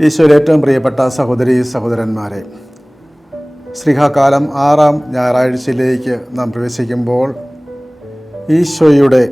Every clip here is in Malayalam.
ഈശോയിൽ ഏറ്റവും പ്രിയപ്പെട്ട സഹോദരി സഹോദരന്മാരെ ശ്രീഹാകാലം ആറാം ഞായറാഴ്ചയിലേക്ക് നാം പ്രവേശിക്കുമ്പോൾ ഈശോയുടെ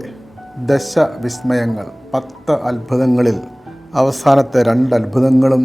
ദശ വിസ്മയങ്ങൾ പത്ത് അത്ഭുതങ്ങളിൽ അവസാനത്തെ രണ്ട് അത്ഭുതങ്ങളും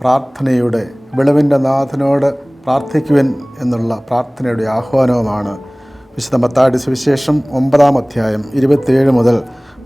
പ്രാർത്ഥനയുടെ വിളവിന്റെ നാഥനോട് പ്രാർത്ഥിക്കുവൻ എന്നുള്ള പ്രാർത്ഥനയുടെ ആഹ്വാനവുമാണ് വിശുദ്ധ മത്താടി സുവിശേഷം ഒമ്പതാം അധ്യായം ഇരുപത്തിയേഴ് മുതൽ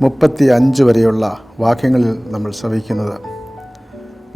മുപ്പത്തി അഞ്ച് വരെയുള്ള വാക്യങ്ങളിൽ നമ്മൾ ശ്രവിക്കുന്നത്.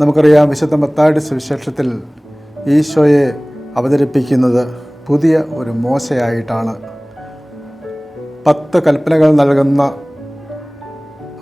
നമുക്കറിയാം വിശുദ്ധ മത്തായുടെ സുവിശേഷത്തിൽ ഈശോയെ അവതരിപ്പിക്കുന്നത് പുതിയ ഒരു മോശയായിട്ടാണ്. പത്ത് കൽപ്പനകൾ നൽകുന്ന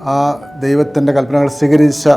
ആ ദൈവത്തിന്റെ കൽപ്പനകൾ സ്വീകരിച്ച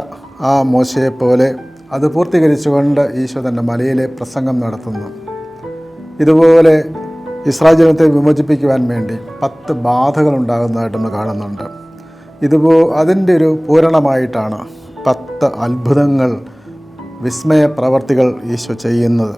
ആ മോശയെപ്പോലെ അത് പൂർത്തീകരിച്ചുകൊണ്ട് ഈശോ തന്റെ മലയിലെ പ്രസംഗം നടത്തുന്നു. ഇതുപോലെ ഇസ്രാചനത്തെ വിമോചിപ്പിക്കുവാൻ വേണ്ടി പത്ത് ബാധകൾ ഉണ്ടാകുന്നതായിട്ട് നമ്മൾ കാണുന്നുണ്ട്. ഇതുപോ അതിന്റെ ഒരു പൂരണമായിട്ടാണ് പത്ത് അത്ഭുതങ്ങൾ വിസ്മയ പ്രവർത്തികൾ ഈശോ ചെയ്യുന്നത്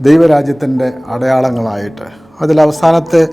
ദൈവരാജ്യത്തിന്റെ അടയാളങ്ങളായിട്ട്. അതിൽ അവസാനത്തെ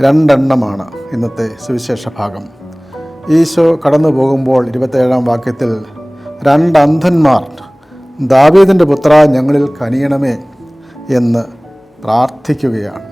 രണ്ടെണ്ണമാണ് ഇന്നത്തെ സുവിശേഷ ഭാഗം. ഈശോ കടന്നു പോകുമ്പോൾ ഇരുപത്തേഴാം വാക്യത്തിൽ രണ്ട് അന്ധന്മാർ ദാവീദിന്റെ പുത്ര ഞങ്ങളിൽ കനിയണമേ എന്ന് പ്രാർത്ഥിക്കുകയാണ്.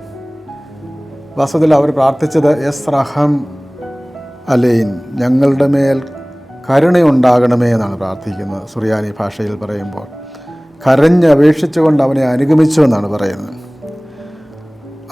വാസ്തവത്തിൽ അവർ പ്രാർത്ഥിച്ചത് എസ് റഹം അലൈൻ ഞങ്ങളുടെ മേൽ കരുണയുണ്ടാകണമേ എന്നാണ് പ്രാർത്ഥിക്കുന്നത്. സുറിയാനി ഭാഷയിൽ പറയുമ്പോൾ കരഞ്ഞപേക്ഷിച്ചുകൊണ്ട് അവനെ അനുഗമിച്ചു എന്നാണ് പറയുന്നത്.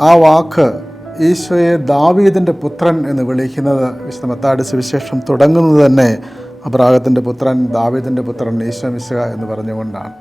ആ വാക്ക് ഈശോയെ ദാവീദിന്റെ പുത്രൻ എന്ന് വിളിക്കുന്നത് വിശുദ്ധ മത്താട് സുവിശേഷം തുടങ്ങുന്നത് തന്നെ അബ്രാഹത്തിന്റെ പുത്രൻ ദാവീദിന്റെ പുത്രൻ ഈശോ മിശ്ര എന്ന് പറഞ്ഞുകൊണ്ടാണ്.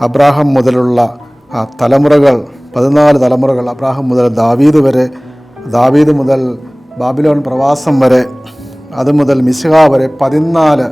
അബ്രാഹം മുതലുള്ള ആ തലമുറകൾ പതിനാല് തലമുറകൾ അബ്രാഹം മുതൽ ദാവീദ് വരെ ദാവീദ് മുതൽ ബാബിലോൺ പ്രവാസം വരെ അത് മുതൽ മിശിഹ വരെ പതിനാല്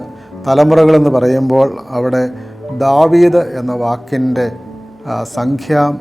തലമുറകളെന്ന് പറയുമ്പോൾ അവിടെ ദാവീദ് എന്ന വാക്കിന്റെ സംഖ്യാ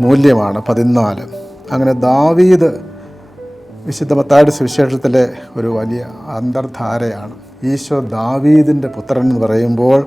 മൂല്യമാണ് പതിനാല്. അങ്ങനെ ദാവീദ് വിശുദ്ധ മത്തായുടെ സുവിശേഷത്തിലെ ഒരു വലിയ അന്തർധാരയാണ്. ഈശോ ദാവീദിന്റെ പുത്രൻ എന്ന് പറയുമ്പോൾ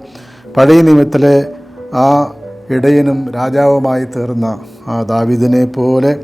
പഴയ നിയമത്തിലെ ആ ഇടയനും രാജാവുമായി തീർന്ന ആ ദാവീദിനെ പോലെ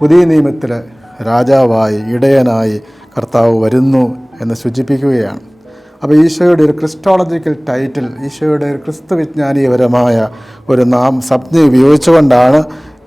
പുതിയ നിയമത്തിലെ രാജാവായി ഇടയനായി കർത്താവ് വരുന്നു എന്ന് സൂചിപ്പിക്കുകയാണ്. അപ്പോൾ ഈശോയുടെ ഒരു ക്രിസ്റ്റോളജിക്കൽ ടൈറ്റിൽ ഈശോയുടെ ഒരു ക്രിസ്തു വിജ്ഞാനീയപരമായ ഒരു നാം സപ്നി ഉപയോഗിച്ചുകൊണ്ടാണ്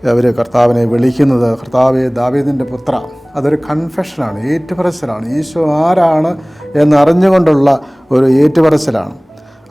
അവർ കർത്താവിനെ വിളിക്കുന്നത്. കർത്താവെ ദാവീദിന്റെ പുത്ര. അതൊരു കൺഫെഷനാണ് ഏറ്റുപറച്ചിലാണ്. ഈശോ ആരാണ് എന്നറിഞ്ഞുകൊണ്ടുള്ള ഒരു ഏറ്റുപറച്ചിലാണ്.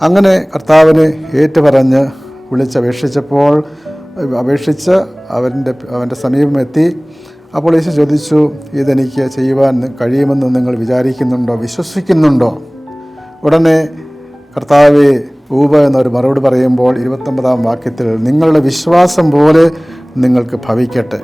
അങ്ങനെ കർത്താവിനെ ഏറ്റുപറഞ്ഞ് വിളിച്ചപേക്ഷിച്ചപ്പോൾ അപേക്ഷിച്ച് അവന്റെ അവന്റെ സമീപമെത്തി. അപ്പോൾ യേശു ചോദിച്ചു ഇതെനിക്ക് ചെയ്യുവാൻ കഴിയുമെന്ന് നിങ്ങൾ വിചാരിക്കുന്നുണ്ടോ? വിശ്വസിക്കുന്നുണ്ടോ? ഉടനെ കർത്താവെ ഊപ എന്നൊരു മറുപടി പറയുമ്പോൾ ഇരുപത്തൊമ്പതാം വാക്യത്തിൽ നിങ്ങളുടെ വിശ്വാസം പോലെ നിങ്ങൾക്ക് ഭവിക്കട്ടെ.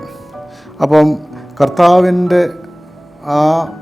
അപ്പം കർത്താവിന്റെ ആ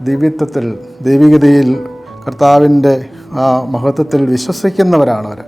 ദിവ്യത്വത്തിൽ ദൈവികതയിൽ കർത്താവിന്റെ ആ മഹത്വത്തിൽ വിശ്വസിക്കുന്നവരാണ് അവർ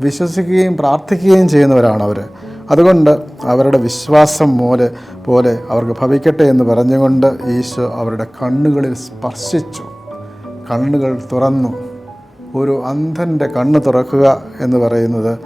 വിശ്വസിക്കുകയും പ്രാർത്ഥിക്കുകയും ചെയ്യുന്നവരാണ് അവർ അതുകൊണ്ട് അവരുടെ വിശ്വാസം മൂലെ പോലെ അവർക്ക് ഭവിക്കട്ടെ എന്ന് പറഞ്ഞുകൊണ്ട് ഈശോ അവരുടെ കണ്ണുകളിൽ സ്പർശിച്ചു. കണ്ണുകൾ തുറന്നു. ഒരു അന്ധന്റെ കണ്ണ് തുറക്കുക എന്ന് പറയുന്നത്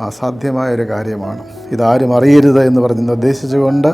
അസാധ്യമായ ഒരു കാര്യമാണ്. ഇതാരും അറിയരുത് എന്ന് പറഞ്ഞ് നിർദ്ദേശിച്ചുകൊണ്ട്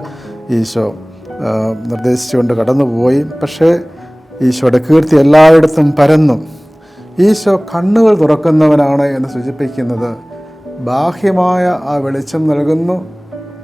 ഈശോ നിർദ്ദേശിച്ചുകൊണ്ട് കടന്നുപോയി. പക്ഷേ ഈശോയുടെ കീർത്തി എല്ലായിടത്തും പരന്നു. ഈശോ കണ്ണുകൾ തുറക്കുന്നവനാണ് എന്ന് സൂചിപ്പിക്കുന്നത് ബാഹ്യമായ ആ വെളിച്ചം നൽകുന്നു.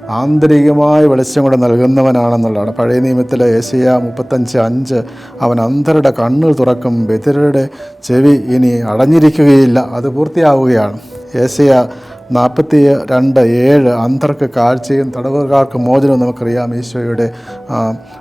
ആന്തരികമായ വെളിച്ചം കൂടെ നൽകുന്നവനാണെന്നുള്ളതാണ്. പഴയ നിയമത്തിലെ ഏഷ്യ മുപ്പത്തഞ്ച് അഞ്ച് അവൻ അന്ധരുടെ കണ്ണുകൾ തുറക്കും ബദിരരുടെ ചെവി ഇനി അടഞ്ഞിരിക്കുകയില്ല. അത് പൂർത്തിയാവുകയാണ്. ഏഷ്യ നാൽപ്പത്തി രണ്ട് ഏഴ് അന്ധർക്ക് കാഴ്ചയും തടവുകാർക്ക് മോചനവും നമുക്കറിയാം. ഈശോയുടെ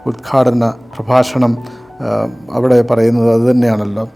ഉദ്ഘാടന പ്രഭാഷണം അവിടെ പറയുന്നത് അതുതന്നെയാണല്ലോ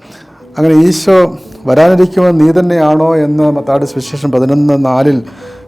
അങ്ങനെ ഈശോ വരാനിരിക്കുമ്പോൾ നീ തന്നെയാണോ എന്ന് മത്താട് സുവിശേഷം പതിനൊന്ന് നാലിൽ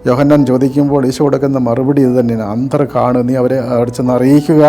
യോഹന്നാൻ ചോദിക്കുമ്പോൾ ഈശോ കൊടുക്കുന്ന മറുപടി ഇത് തന്നെയാണ്. അന്ധർ കാണു നീ അവരെ അവിടെ ചെന്ന് അറിയിക്കുക.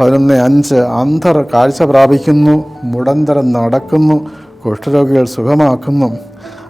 പതിനൊന്ന് അഞ്ച് അന്ധർ കാഴ്ച പ്രാപിക്കുന്നു മുടന്തരം നടക്കുന്നു കുഷ്ഠരോഗികൾ സുഖമാക്കുന്നു.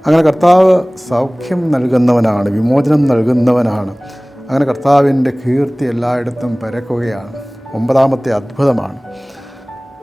അങ്ങനെ കർത്താവ് സൗഖ്യം നൽകുന്നവനാണ് വിമോചനം നൽകുന്നവനാണ്. അങ്ങനെ കർത്താവിന്റെ കീർത്തി എല്ലായിടത്തും പരക്കുകയാണ്. ഒമ്പതാമത്തെ അത്ഭുതമാണ്.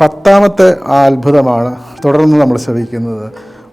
പത്താമത്തെ ആ അത്ഭുതമാണ് തുടർന്ന് നമ്മൾ ശ്രവിക്കുന്നത്.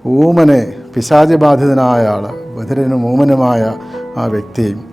ഊമനെ പിശാചബാധിതനായ ആൾ ബധിരനും ഊമനുമായ ആ വ്യക്തിയും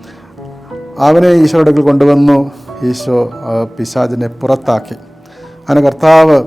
അവനെ ഈശോയുടെ അടുക്കൽ കൊണ്ടുവന്നു. ഈശോ പിശാചിനെ പുറത്താക്കി. അങ്ങനെ കർത്താവ്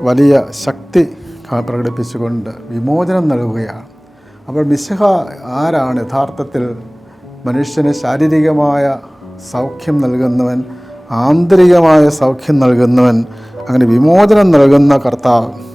വലിയ ശക്തി പ്രകടിപ്പിച്ചുകൊണ്ട് വിമോചനം നൽകുകയാണ്. അപ്പോൾ മിശിഹ ആരാണ്? യഥാർത്ഥത്തിൽ മനുഷ്യന് ശാരീരികമായ സൗഖ്യം നൽകുന്നവൻ ആന്തരികമായ സൗഖ്യം നൽകുന്നവൻ അങ്ങനെ വിമോചനം നൽകുന്ന കർത്താവ്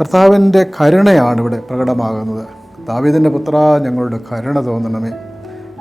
കർത്താവിന്റെ കരുണയാണ് ഇവിടെ പ്രകടമാകുന്നത്. ദാവീദിന്റെ പുത്ര ഞങ്ങളുടെ കരുണ തോന്നണമേ.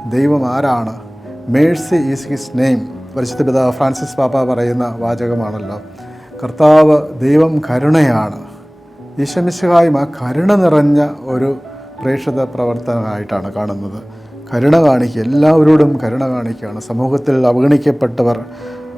ദൈവം ആരാണ്? മേഴ്സി ഈസ് ഹിസ് നെയിം പരിശുദ്ധ പിതാവ് ഫ്രാൻസിസ് പാപ്പ പറയുന്ന വാചകമാണല്ലോ. കർത്താവ് ദൈവം കരുണയാണ്. ഈശമിശുഹായും ആ കരുണ നിറഞ്ഞ ഒരു പ്രേക്ഷിത പ്രവർത്തനമായിട്ടാണ് കാണുന്നത്. കരുണ കാണിക്കുക എല്ലാവരോടും കരുണ കാണിക്കുകയാണ്. സമൂഹത്തിൽ അവഗണിക്കപ്പെട്ടവർ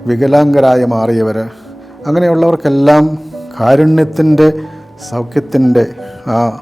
വികലാംഗരായി മാറിയവർ അങ്ങനെയുള്ളവർക്കെല്ലാം കാരുണ്യത്തിന്റെ സൗഖ്യത്തിന്റെ ആ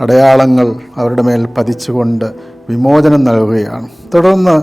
അടയാളങ്ങൾ അവരുടെ മേൽ പതിച്ചുകൊണ്ട് വിമോചനം നൽകുകയാണ്. തുടർന്ന്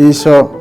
ഈശോ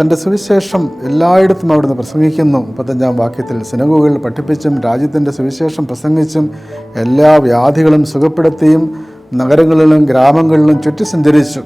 തന്റെ സുവിശേഷം എല്ലായിടത്തും അവിടുന്ന് പ്രസംഗിക്കുന്നു. മുപ്പത്തഞ്ചാം വാക്യത്തിൽ സിനഗോഗുകളിൽ പഠിപ്പിച്ചും രാജ്യത്തിന്റെ സുവിശേഷം പ്രസംഗിച്ചും എല്ലാ വ്യാധികളും സുഖപ്പെടുത്തിയും നഗരങ്ങളിലും ഗ്രാമങ്ങളിലും ചുറ്റി സഞ്ചരിച്ചു.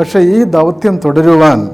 പക്ഷേ ഈ ദൗത്യം തുടരുവാൻ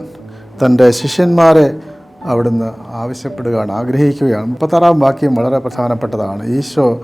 തന്റെ ശിഷ്യന്മാരെ അവിടുന്ന് ആവശ്യപ്പെടുകയാണ് ആഗ്രഹിക്കുകയാണ്. മുപ്പത്താറാം വാക്യം വളരെ പ്രധാനപ്പെട്ടതാണ്. ഈശോ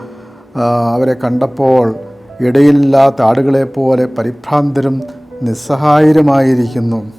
അവരെ കണ്ടപ്പോൾ ഇടയില്ലാത്ത ആടുകളെപ്പോലെ പരിഭ്രാന്തരും നിസ്സഹായരുമായിരിക്കുന്നു.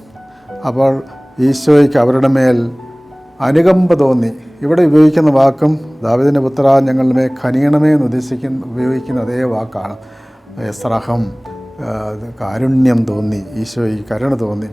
അപ്പോൾ ഈശോയ്ക്ക് അവരുടെ മേൽ അനുകമ്പ തോന്നി. ഇവിടെ ഉപയോഗിക്കുന്ന വാക്കും ദാവിദിന്റെ പുത്ര ഞങ്ങളുടെ മേൽ ഖനീണമേ എന്ന് ഉദ്ദേശിക്കുന്ന ഉപയോഗിക്കുന്ന അതേ വാക്കാണ്. എസ്രഹം കാരുണ്യം തോന്നി ഈശോ ഈ കരുണ തോന്നി.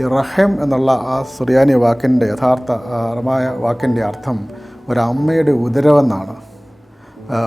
ഈ റഹം എന്നുള്ള ആ സുറിയാനി വാക്കിന്റെ യഥാർത്ഥ ആ, അറമായ വാക്കിന്റെ അർത്ഥം ഒരമ്മയുടെ ഉദരവെന്നാണ്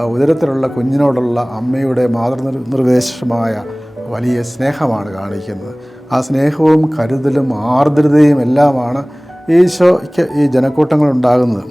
ഉദരത്തിലുള്ള കുഞ്ഞിനോടുള്ള അമ്മയുടെ മാതൃനിർവേശമായ വലിയ സ്നേഹമാണ് കാണിക്കുന്നത്. ആ സ്നേഹവും കരുതലും ആർദ്രതയും എല്ലാമാണ് ഈശോയ്ക്ക് ഈ ജനക്കൂട്ടങ്ങൾ ഉണ്ടാകുന്നത്.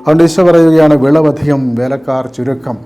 അതുകൊണ്ട് ഈശോ പറയുകയാണ് വിളവധികം വേലക്കാർ ചുരുക്കം.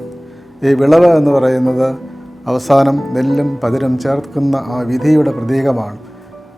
ഈ വിളവ് എന്ന് പറയുന്നത് അവസാനം നെല്ലും പതിരും ചേർക്കുന്ന ആ വിധിയുടെ പ്രതീകമാണ്.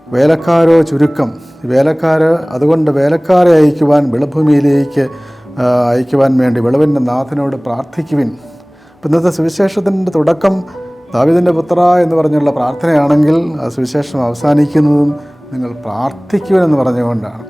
വേലക്കാരോ ചുരുക്കം. വേലക്കാർ അതുകൊണ്ട് വേലക്കാരെ അയക്കുവാൻ വിളഭൂമിയിലേക്ക് അയക്കുവാൻ വേണ്ടി വിളവിന്റെ നാഥനോട് പ്രാർത്ഥിക്കുവിൻ. ഇന്നത്തെ സുവിശേഷത്തിന്റെ തുടക്കം ദാവിദിന്റെ പുത്ര എന്ന് പറഞ്ഞുള്ള പ്രാർത്ഥനയാണെങ്കിൽ ആ സുവിശേഷം അവസാനിക്കുന്നതും നിങ്ങൾ പ്രാർത്ഥിക്കുവിൻ എന്ന് പറഞ്ഞുകൊണ്ടാണ്.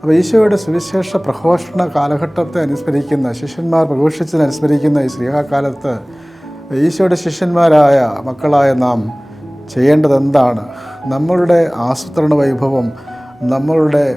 അപ്പോൾ ഈശോയുടെ സുവിശേഷ പ്രഘോഷണ കാലഘട്ടത്തെ അനുസ്മരിക്കുന്ന ശിഷ്യന്മാർ പ്രഘോഷിച്ചതിന് അനുസ്മരിക്കുന്ന ഈ ശ്രീഹാകാലത്ത് ഈശോയുടെ ശിഷ്യന്മാരായ മക്കളായ നാം ചെയ്യേണ്ടത് എന്താണ് നമ്മളുടെ ആസൂത്രണ വൈഭവം നമ്മളുടെ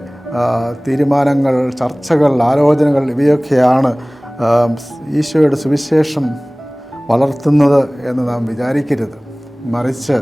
തീരുമാനങ്ങൾ ചർച്ചകൾ ആലോചനകൾ ഇവയൊക്കെയാണ് ഈശോയുടെ സുവിശേഷം വളർത്തുന്നത് എന്ന് നാം വിചാരിക്കരുത്. മറിച്ച്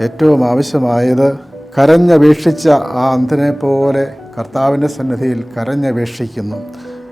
ഏറ്റവും ആവശ്യമായത് കരഞ്ഞപേക്ഷിച്ച ആ അന്ധനെ പോലെ കർത്താവിന്റെ സന്നിധിയിൽ കരഞ്ഞപേക്ഷിക്കുന്നു.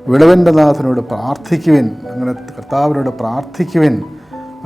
വിളവിന്റെ നാഥനോട് പ്രാർത്ഥിക്കുവിൻ. അങ്ങനെ കർത്താവിനോട് പ്രാർത്ഥിക്കുവിൻ.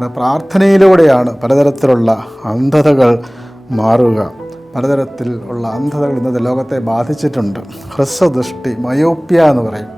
അങ്ങനെ പ്രാർത്ഥനയിലൂടെയാണ് പലതരത്തിലുള്ള അന്ധതകൾ മാറുക. പലതരത്തിൽ ഉള്ള അന്ധതകൾ ഇന്നത്തെ ലോകത്തെ ബാധിച്ചിട്ടുണ്ട്. ഹ്രസ്വദൃഷ്ടി മയോപ്യ എന്ന് പറയും.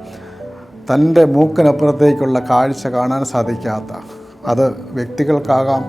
തന്റെ മൂക്കിനപ്പുറത്തേക്കുള്ള കാഴ്ച കാണാൻ സാധിക്കാത്ത അത് വ്യക്തികൾക്കാകാം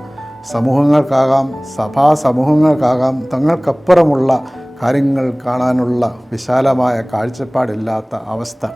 സമൂഹങ്ങൾക്കാകാം സഭാ സമൂഹങ്ങൾക്കാകാം തങ്ങൾക്കപ്പുറമുള്ള കാര്യങ്ങൾ കാണാനുള്ള വിശാലമായ കാഴ്ചപ്പാടില്ലാത്ത അവസ്ഥ.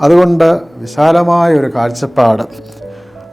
അതുകൊണ്ട് വിശാലമായ ഒരു കാഴ്ചപ്പാട്.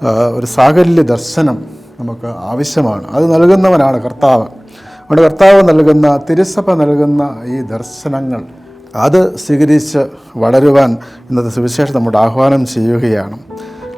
ഒരു സാകല്യ ദർശനം നമുക്ക് ആവശ്യമാണ്. അത് നൽകുന്നവനാണ് കർത്താവ്. അതുകൊണ്ട് കർത്താവ് നൽകുന്ന തിരുസഭ നൽകുന്ന ഈ ദർശനങ്ങൾ അത് സ്വീകരിച്ച് വളരുവാൻ ഇന്നത്തെ സുവിശേഷം നമ്മുടെ ആഹ്വാനം ചെയ്യുകയാണ്.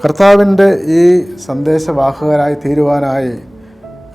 കർത്താവിന്റെ ഈ സന്ദേശവാഹകരായി തീരുവാനായി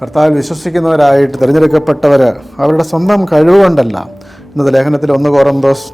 കർത്താവിൽ വിശ്വസിക്കുന്നവരായിട്ട് തിരഞ്ഞെടുക്കപ്പെട്ടവർ അവരുടെ സ്വന്തം കഴിവുകൊണ്ടല്ല. ഇന്നത്തെ ലേഖനത്തിൽ ഒന്ന് കോറന്തോസ്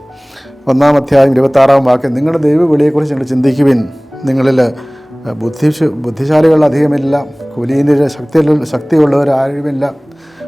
ഒന്നാം അധ്യായം ഇരുപത്താറാം വാക്യം നിങ്ങളുടെ ദൈവവിളിയെക്കുറിച്ച് നിങ്ങൾ ചിന്തിക്കുവിൻ. നിങ്ങളിൽ ബുദ്ധി ബുദ്ധിശാലികൾ അധികമില്ല കുലീനര് ശക്തി ശക്തിയുള്ളവരാരുമില്ല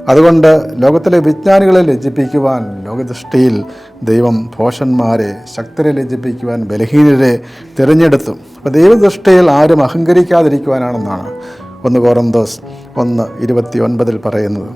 അതുകൊണ്ട് ലോകത്തിലെ വിജ്ഞാനികളെ ലജ്ജിപ്പിക്കുവാൻ ലോകദൃഷ്ടിയിൽ ദൈവം ഭോഷന്മാരെ ശക്തരെ ലജ്ജിപ്പിക്കുവാൻ ബലഹീനരെ തിരഞ്ഞെടുത്തു. അപ്പോൾ ദൈവദൃഷ്ടിയിൽ ആരും അഹങ്കരിക്കാതിരിക്കുവാനാണെന്നാണ് ഒന്ന് കോറന്തോസ് ഒന്ന് ഇരുപത്തി ഒൻപതിൽ പറയുന്നത്.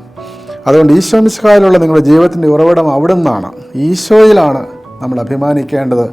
അതുകൊണ്ട് ഈശോ മിസ്കായിലുള്ള നിങ്ങളുടെ ജീവിതത്തിന്റെ ഉറവിടം അവിടെ നിന്നാണ് ഈശോയിലാണ് നമ്മൾ അഭിമാനിക്കേണ്ടത്.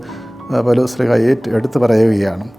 പലുശ്രീക ഏറ്റു എടുത്തു പറയുകയാണ്.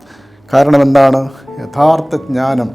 കാരണം എന്താണ് യഥാർത്ഥ ജ്ഞാനം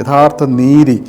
യഥാർത്ഥ നീതി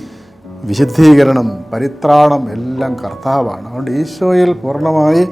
വിശുദ്ധീകരണം പരിത്രാണം എല്ലാം കർത്താവാണ്. അതുകൊണ്ട് ഈശോയിൽ പൂർണമായി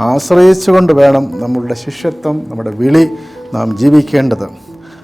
ആശ്രയിച്ചുകൊണ്ട് വേണം നമ്മളുടെ ശിഷ്യത്വം നമ്മുടെ വിളി നാം ജീവിക്കേണ്ടത്.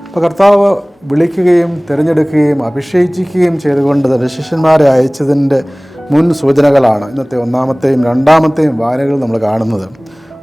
അപ്പോൾ കർത്താവ് വിളിക്കുകയും തിരഞ്ഞെടുക്കുകയും അഭിഷേചിക്കുകയും ചെയ്തുകൊണ്ട് തന്നെ ശിഷ്യന്മാരെ അയച്ചതിന്റെ മുൻ സൂചനകളാണ് ഇന്നത്തെ ഒന്നാമത്തെയും രണ്ടാമത്തെയും വായനകൾ നമ്മൾ കാണുന്നത്.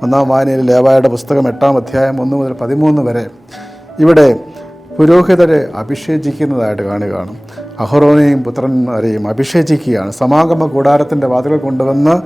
ഒന്നാം വായനയിൽ ലേവായുടെ പുസ്തകം എട്ടാം അധ്യായം ഒന്ന് മുതൽ പതിമൂന്ന് വരെ ഇവിടെ പുരോഹിതരെ അഭിഷേചിക്കുന്നതായിട്ട് കാണുകയാണ്. അഹ്റോനെയും പുത്രന്മാരെയും അഭിഷേചിക്കുകയാണ്. സമാഗമ കൂടാരത്തിന്റെ വാതിൽ കൊണ്ടുവന്ന്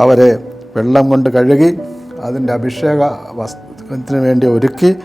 അവരെ വെള്ളം കൊണ്ട് കഴുകി അതിന്റെ അഭിഷേക വസ്ത്രത്തിന് വേണ്ടി ഒരുക്കി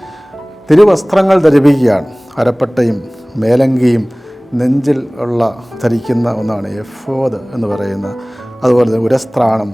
തിരുവസ്ത്രങ്ങൾ ധരിപ്പിക്കുകയാണ്. അരപ്പട്ടയും മേലങ്കിയും നെഞ്ചിൽ ഉള്ള ധരിക്കുന്ന ഒന്നാണ് എഫോദ് എന്ന് പറയുന്ന അതുപോലെ തന്നെ ഉരസ്ത്രാണം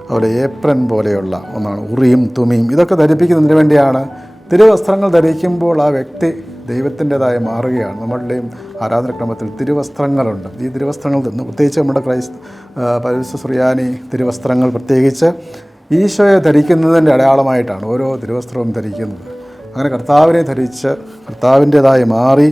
അതുപോലെ ഏപ്രൻ പോലെയുള്ള ഒന്നാണ് ഉറിയും തുമിയും. ഇതൊക്കെ ധരിപ്പിക്കുന്നതിന് വേണ്ടിയാണ് തിരുവസ്ത്രങ്ങൾ ധരിക്കുമ്പോൾ ആ വ്യക്തി ദൈവത്തിന്റെതായി മാറുകയാണ്. നമ്മളുടെയും ആരാധനക്രമത്തിൽ തിരുവസ്ത്രങ്ങളുണ്ട്. ഈ തിരുവസ്ത്രങ്ങൾ പ്രത്യേകിച്ച് നമ്മുടെ ക്രൈസ്ത പരിശുദ്ധ സുറിയാനി തിരുവസ്ത്രങ്ങൾ പ്രത്യേകിച്ച് ഈശോയെ ധരിക്കുന്നതിന്റെ അടയാളമായിട്ടാണ് ഓരോ തിരുവസ്ത്രവും ധരിക്കുന്നത്. അങ്ങനെ കർത്താവിനെ ധരിച്ച് കർത്താവിന്റെതായി മാറി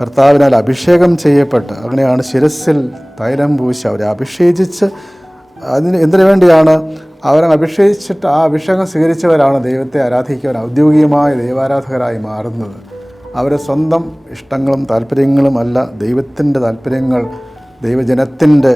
കർത്താവിനാൽ അഭിഷേകം ചെയ്യപ്പെട്ട് അങ്ങനെയാണ് ശിരസിൽ തൈലം പൂശി അവരെ അഭിഷേചിച്ച് അതിന് എന്തിനു വേണ്ടിയാണ് അവരെ അഭിഷേകിച്ചിട്ട് ആ അഭിഷേകം സ്വീകരിച്ചവരാണ് ദൈവത്തെ ആരാധിക്കുവാൻ ഔദ്യോഗികമായ ദൈവാരാധകരായി മാറുന്നത്. അവരെ സ്വന്തം ഇഷ്ടങ്ങളും താല്പര്യങ്ങളും അല്ല ദൈവത്തിന്റെ താല്പര്യങ്ങൾ ദൈവജനത്തിന്റെ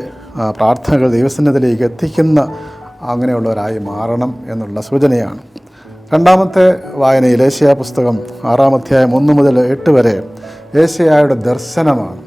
പ്രാർത്ഥനകൾ ദൈവസന്നിധിയിലേക്ക് എത്തിക്കുന്ന അങ്ങനെയുള്ളവരായി മാറണം എന്നുള്ള സൂചനയാണ്. രണ്ടാമത്തെ വായനയിൽ ഏഷ്യ പുസ്തകം ആറാം അധ്യായം ഒന്ന് മുതൽ എട്ട് വരെ ഏഷ്യയുടെ ദർശനമാണ്.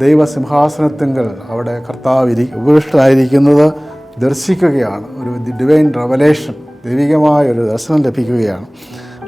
ദൈവസിംഹാസനത്തിങ്കൽ അവിടെ കർത്താവ് ഇരി ഉപവിഷ്ടനായിരിക്കുന്നത് ദർശിക്കുകയാണ്. ഒരു ഡിവൈൻ റവലേഷൻ ദൈവികമായ ഒരു ദർശനം ലഭിക്കുകയാണ്.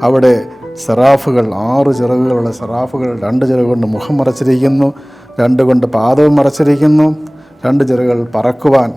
അവിടെ സെറാഫുകൾ ആറ് ചിറകുകളുള്ള സെറാഫുകൾ രണ്ട് ചിറക് കൊണ്ട് മുഖം മറച്ചിരിക്കുന്നു രണ്ട് കൊണ്ട് പാദവും മറച്ചിരിക്കുന്നു രണ്ട് ചിറകൾ പറക്കുവാൻ.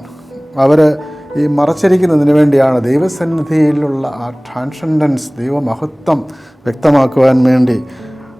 അവർ ഈ മറച്ചിരിക്കുന്നതിന് വേണ്ടിയാണ് ദൈവസന്നിധിയിലുള്ള ആ ട്രാൻസെൻഡൻസ് ദൈവമഹത്വം വ്യക്തമാക്കുവാൻ വേണ്ടി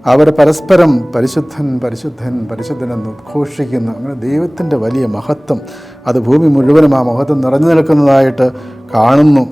അവർ പരസ്പരം പരിശുദ്ധൻ പരിശുദ്ധൻ പരിശുദ്ധൻ എന്ന് ഉദ്ഘോഷിക്കുന്നു അങ്ങനെ ദൈവത്തിന്റെ വലിയ മഹത്വം അത് ഭൂമി മുഴുവനും ആ മഹത്വം നിറഞ്ഞു നിൽക്കുന്നതായിട്ട് കാണുന്നു.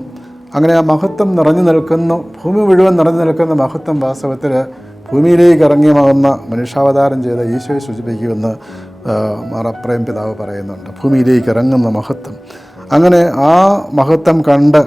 അങ്ങനെ ആ മഹത്വം നിറഞ്ഞു നിൽക്കുന്നു ഭൂമി മുഴുവൻ നിറഞ്ഞു നിൽക്കുന്ന മഹത്വം വാസ്തവത്തിൽ ഭൂമിയിലേക്ക് ഇറങ്ങി ഇറങ്ങിയമാകുന്ന മനുഷ്യാവതാരം ചെയ്ത ഈശോയെ സൂചിപ്പിക്കുമെന്ന് മാറപ്രേം പിതാവ് പറയുന്നുണ്ട്. ഭൂമിയിലേക്ക് ഇറങ്ങുന്ന മഹത്വം. അങ്ങനെ ആ മഹത്വം കണ്ട്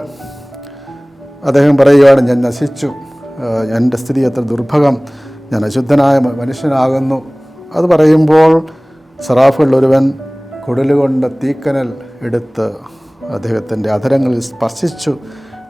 അദ്ദേഹം പറയുകയാണ് ഞാൻ നശിച്ചു. എന്റെ സ്ഥിതി എത്ര ദുർഭകം ഞാൻ അശുദ്ധനായ മനുഷ്യനാകുന്നു. അത് പറയുമ്പോൾ സറാഫുകളിൽ ഒരുവൻ കുടലുകൊണ്ട് തീക്കനൽ എടുത്ത് അദ്ദേഹത്തിന്റെ അധരങ്ങളിൽ സ്പർശിച്ചു.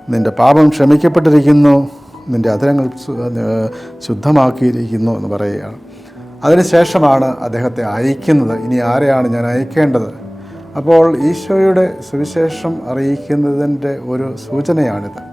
നിന്റെ പാപം ക്ഷമിക്കപ്പെട്ടിരിക്കുന്നു. നിന്റെ അധരങ്ങൾ ശുദ്ധമാക്കിയിരിക്കുന്നു എന്ന് പറയുകയാണ്. അതിനുശേഷമാണ് അദ്ദേഹത്തെ അയക്കുന്നത്. ഇനി ആരെയാണ് ഞാൻ അയക്കേണ്ടത്? അപ്പോൾ ഈശോയുടെ സുവിശേഷം അറിയിക്കുന്നതിന്റെ ഒരു സൂചനയാണിത്.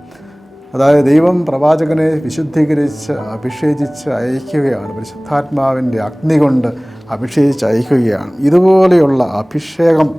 അതായത് ദൈവം പ്രവാചകനെ വിശുദ്ധീകരിച്ച് അഭിഷേചിച്ച് അയക്കുകയാണ്. പരിശുദ്ധാത്മാവിന്റെ അഗ്നി കൊണ്ട് അഭിഷേചിച്ച് അയക്കുകയാണ്. ഇതുപോലെയുള്ള അഭിഷേകം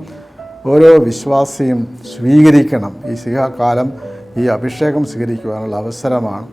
ഓരോ വിശ്വാസിയും സ്വീകരിക്കണം. ഈ സിഹാകാലം ഈ അഭിഷേകം സ്വീകരിക്കുവാനുള്ള അവസരമാണ്.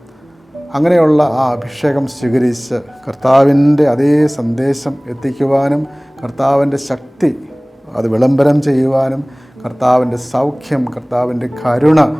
അങ്ങനെയുള്ള ആ അഭിഷേകം സ്വീകരിച്ച് കർത്താവിന്റെ അതേ സന്ദേശം എത്തിക്കുവാനും കർത്താവിന്റെ ശക്തി അത് വിളംബരം ചെയ്യുവാനും കർത്താവിന്റെ സൗഖ്യം കർത്താവിന്റെ കരുണ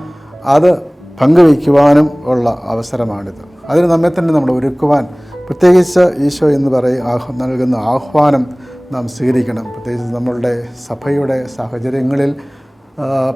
അത് പങ്കുവയ്ക്കുവാനും ഉള്ള അവസരമാണിത്. അതിന് നമ്മെ തന്നെ നമ്മൾ ഒരുക്കുവാൻ പ്രത്യേകിച്ച് ഈശോ എന്ന് പറയും ആഹ് നൽകുന്ന ആഹ്വാനം നാം സ്വീകരിക്കണം. പ്രത്യേകിച്ച് നമ്മളുടെ സഭയുടെ സാഹചര്യങ്ങളിൽ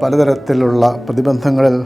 പലതരത്തിലുള്ള പ്രതിബന്ധങ്ങളിൽ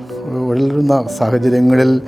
ഉഴലുന്ന സാഹചര്യങ്ങളിൽ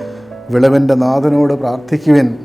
വിളവിന്റെ നാഥനോട് പ്രാർത്ഥിക്കുവിൻ.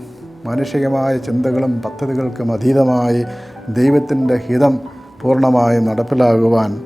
മാനുഷികമായ ചിന്തകളും പദ്ധതികൾക്കും അതീതമായി ദൈവത്തിന്റെ ഹിതം പൂർണമായും നടപ്പിലാകുവാൻ.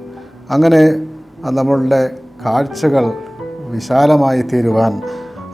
അങ്ങനെ നമ്മളുടെ കാഴ്ചകൾ വിശാലമായി തീരുവാൻ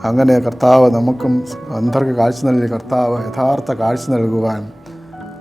അങ്ങനെ കർത്താവ് നമുക്കും അന്ധർക്ക് കാഴ്ച നൽകി കർത്താവ് യഥാർത്ഥ കാഴ്ച നൽകുവാൻ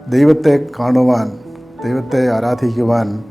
ദൈവത്തെ കാണുവാൻ ദൈവത്തെ ആരാധിക്കുവാൻ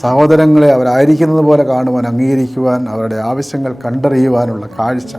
സഹോദരങ്ങളെ അവരായിരിക്കുന്നത് പോലെ കാണുവാൻ അംഗീകരിക്കുവാൻ അവരുടെ ആവശ്യങ്ങൾ കണ്ടറിയുവാനുള്ള കാഴ്ച.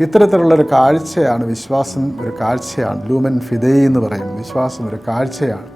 ഇത്തരത്തിലുള്ളൊരു കാഴ്ചയാണ് വിശ്വാസം ഒരു കാഴ്ചയാണ്. ലൂമൻ ഫിദേ എന്ന് പറയും. വിശ്വാസം ഒരു കാഴ്ചയാണ്.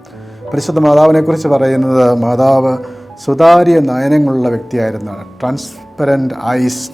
പരിശുദ്ധ മാതാവിനെക്കുറിച്ച് പറയുന്നത് മാതാവ് സുതാര്യ നയനങ്ങളുള്ള വ്യക്തിയായിരുന്നാണ് ട്രാൻസ്പെറന്റ് ഐസ്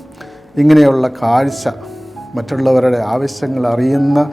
ഇങ്ങനെയുള്ള കാഴ്ച മറ്റുള്ളവരുടെ ആവശ്യങ്ങൾ അറിയുന്ന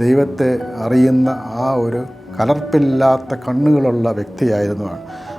ദൈവത്തെ അറിയുന്ന ആ ഒരു കലർപ്പില്ലാത്ത കണ്ണുകളുള്ള വ്യക്തിയായിരുന്നതാണ്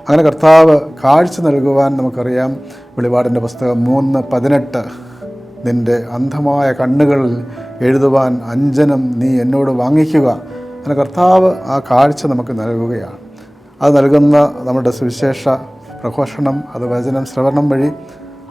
അങ്ങനെ കർത്താവ് കാഴ്ച നൽകുവാൻ നമുക്കറിയാം. വെളിപാടിന്റെ പുസ്തകം മൂന്ന് പതിനെട്ട്. നിന്റെ അന്ധമായ കണ്ണുകളിൽ എഴുതുവാൻ അഞ്ജനം നീ എന്നോട് വാങ്ങിക്കുക. അങ്ങനെ കർത്താവ് ആ കാഴ്ച നമുക്ക് നൽകുകയാണ്. അത് നൽകുന്ന നമ്മുടെ സുവിശേഷ പ്രഘോഷണം അത് വചനം ശ്രവണം വഴി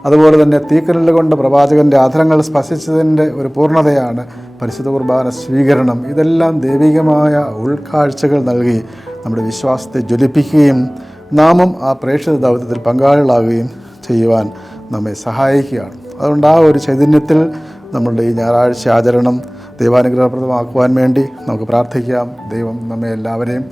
അതുപോലെ തന്നെ തീക്കനൽ കൊണ്ട് പ്രവാചകന്റെ ആധാരങ്ങൾ സ്പർശിച്ചതിന്റെ ഒരു പൂർണതയാണ് പരിശുദ്ധ കുർബാന സ്വീകരണം. ഇതെല്ലാം ദൈവികമായ ഉൾക്കാഴ്ചകൾ നൽകി നമ്മുടെ വിശ്വാസത്തെ ജ്വലിപ്പിക്കുകയും നാമും ആ പ്രേക്ഷിത ദൗത്യത്തിൽ പങ്കാളികളാകുകയും ചെയ്യുവാൻ നമ്മെ സഹായിക്കുകയാണ്. അതുകൊണ്ട് ആ ഒരു ചൈതന്യത്തിൽ നമ്മളുടെ ഈ ഞായറാഴ്ച ആചരണം ദൈവാനുഗ്രഹപ്രദമാക്കുവാൻ വേണ്ടി നമുക്ക് പ്രാർത്ഥിക്കാം. ദൈവം നമ്മെ എല്ലാവരെയും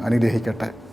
അനുഗ്രഹിക്കട്ടെ.